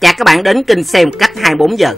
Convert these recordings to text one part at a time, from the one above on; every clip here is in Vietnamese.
Chào các bạn đến kênh xem cách 24 giờ.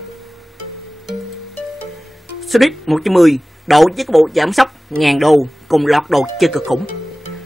Sonic 110 độ với cái bộ giảm sóc ngàn đồ cùng lọt đồ chơi cực khủng.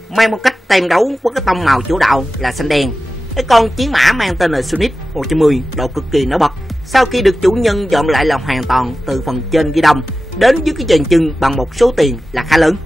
Mang một cách tem đấu với cái tông màu chủ đạo là xanh đen. Cái con chiến mã mang tên là Sonic 110 độ cực kỳ nổi bật. Sau khi được chủ nhân dọn lại là hoàn toàn từ phần trên ghi đông đến dưới cái chân chân bằng một số tiền là khá lớn.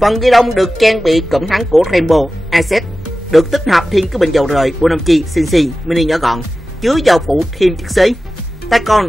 Phần ghi đông được trang bị cụm thắng của Rainbow Asset, được tích hợp thêm cái bình dầu rời của Nam chi CNC mini nhỏ gọn chứa dầu phụ thêm chất xế. Tay con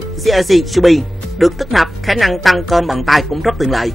Subi được tích hợp, khả năng tăng con bằng tay cũng rất tiện lợi.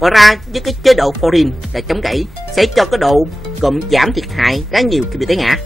Ngoài ra, với cái chế độ foreign là chống gãy, sẽ cho cái độ cụm giảm thiệt hại khá nhiều khi bị té ngã.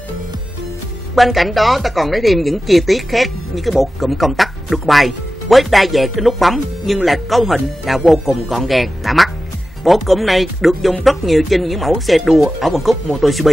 Bên cạnh đó, ta còn lấy thêm những chi tiết khác như cái bộ cụm công tắc được bài với đa dạng cái nút bấm, nhưng là cấu hình là vô cùng gọn gàng, lạ mắt. Bộ cụm này được dùng rất nhiều trên những mẫu xe đua ở vòng khúc MotoGP.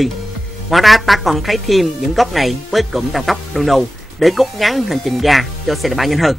Ngoài ra ta còn thấy thêm những góc này với cụm tăng tốc Dono để rút ngắn hành trình ga cho xe ba nhanh hơn.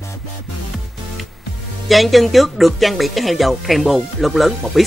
Dàn chân trước được trang bị cái heo dầu Rainbow lục lớn một pít,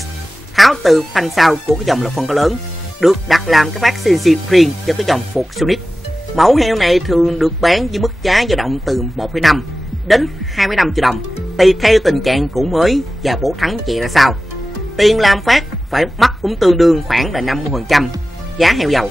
tháo từ phanh sau của cái dòng lọc phân có lớn, được đặt làm cái phát CNC riêng cho cái dòng phục Sonic. Mẫu heo này thường được bán với mức giá dao động từ 1,5 đến 2,5 triệu đồng, tùy theo tình trạng cũ mới và bố thắng chạy ra sao. Tiền làm phát phải mất cũng tương đương khoảng là 50% giá heo dầu.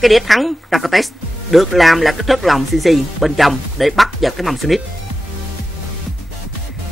Cái đĩa thắng Rakotex được làm là cái thớt lòng CC bên trong để bắt vào cái mâm Sunit.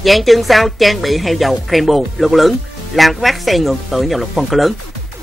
Dàn chân sau trang bị heo dầu Rainbow logo lớn, làm cái bát xe ngược tự dòng lọc phân cơ lớn.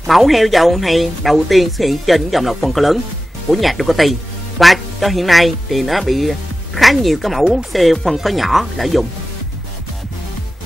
Mẫu heo dầu này đầu tiên xuất hiện trên dòng lọc phân cơ lớn của nhà Ducati và cho hiện nay thì nó bị khá nhiều cái mẫu xe phân khối nhỏ lợi dụng.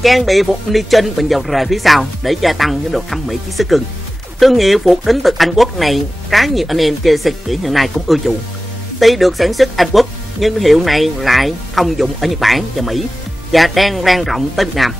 Trang bị phục nitrogen bình dầu rời phía sau để gia tăng cái độ thẩm mỹ chiếc xe cưng. Thương hiệu phục đến từ Anh Quốc này, khá nhiều anh em chơi xe kỹ hiện nay cũng ưa chuộng. Tuy được sản xuất Anh Quốc, nhưng hiệu này lại thông dụng ở Nhật Bản và Mỹ và đang lan rộng tới Việt Nam.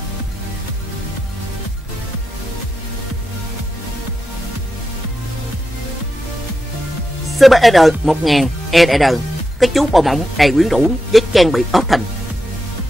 CBR 1000 ER cái chú bò mộng đầy quyến rũ với trang bị ốp thình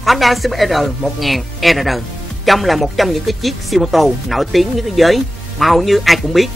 Honda CBR 1000 ER trong là một trong những cái chiếc siêu mô tô nổi tiếng với thế giới mà hầu như ai cũng biết,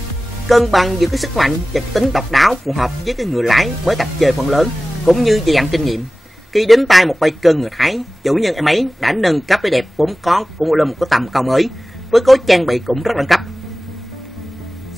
cân bằng giữa cái sức mạnh và cái tính độc đáo phù hợp với cái người lái mới tập chơi phần lớn, cũng như dày dặn kinh nghiệm. Khi đến tay một bay cân người Thái, chủ nhân em ấy đã nâng cấp cái đẹp vốn có cũng lên một cái tầm cao mới, với cối trang bị cũng rất đẳng cấp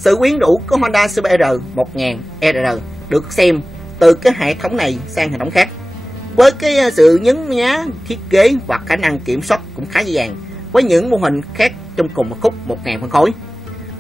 sự quyến rũ của Honda CBR 1000 ER được xem từ cái hệ thống này sang hệ thống khác. Với cái ờ, sự nhấn nhá, thiết kế và khả năng kiểm soát cũng khá dễ dàng với những mô hình khác trong cùng một khúc 1000 phân khối.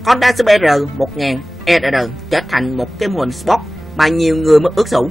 Honda CBR 1000 ER trở thành một cái mô hình sport mà nhiều người mới ước sủ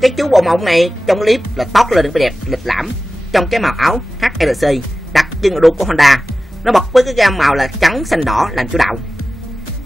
cái chú bò mộng này trong clip là tót lên cái đẹp lịch lãm trong cái màu áo HLC đặc trưng ở đô của Honda. Nó bật với cái gam màu là trắng xanh đỏ làm chủ đạo.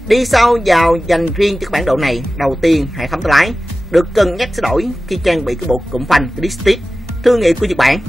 Đi sâu vào dành riêng cho cái bản độ này, đầu tiên hệ thống tay lái được cân nhắc sửa đổi khi trang bị cái bộ cụm phanh Distit thương hiệu của Nhật Bản.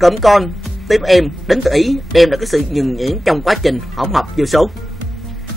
Cụm con tiếp em đến từ Ý. Đem lại cái sự nhường nhuyễn trong quá trình hỗn hợp vô số.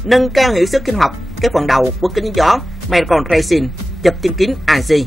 Nâng cao hiệu suất kinh học cái phần đầu của kính gió, Micron Racing chụp chân kính IC.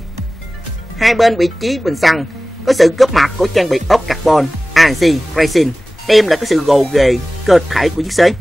hai bên vị trí bình xăng, có sự góp mặt của trang bị ốp carbon IC Racing đem lại cái sự gồ ghề cơ thể của chiếc xe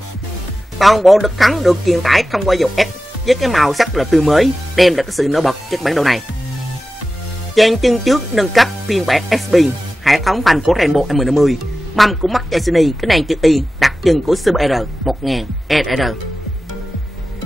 toàn bộ lực thắng được truyền tải thông qua dầu ép với cái màu sắc là tươi mới. Đem lại cái sự nổi bật cho bản đồ này. Trang chân trước nâng cấp phiên bản SB hệ thống phanh của Rainbow M50 mâm của mắt cái nàng chữ Y, đặc trưng của CBR 1000 ER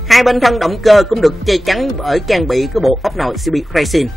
hai bên thân động cơ cũng được che chắn bởi trang bị cái bộ ốc nồi CB Racing.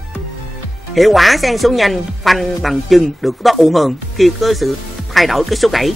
Hiệu quả sang số nhanh, phanh bằng chân được tốt ưu hơn khi có sự thay đổi cái số gãy.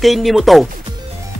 Kinimoto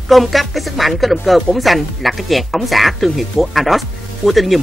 cung cấp cái sức mạnh của động cơ bóng xanh là cái dàn ống xả thương hiệu của Ados Titanium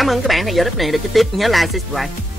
Cảm ơn các bạn theo dõi clip này. Để trực tiếp nhớ like subscribe.